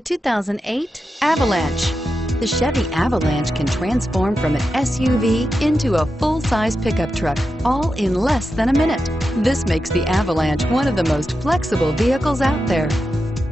The 2008 Avalanche. The Chevy Avalanche can transform from an SUV into a full-size pickup truck, all in less than a minute. This makes the Avalanche one of the most flexible vehicles out there.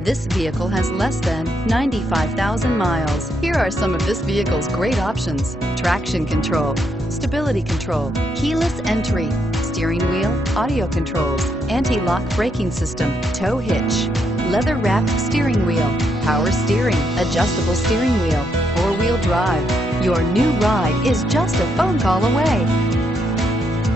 This vehicle has less than 95,000 miles. Here are some of this vehicle's great options. Traction control, stability control, keyless entry, steering wheel, audio controls, anti-lock braking system, tow hitch, leather wrapped steering wheel, power steering, adjustable steering wheel, four wheel drive. Your new ride is just a phone call away.